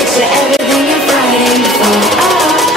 Ah,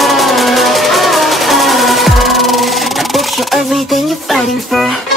ah, ah, everything you're fighting for.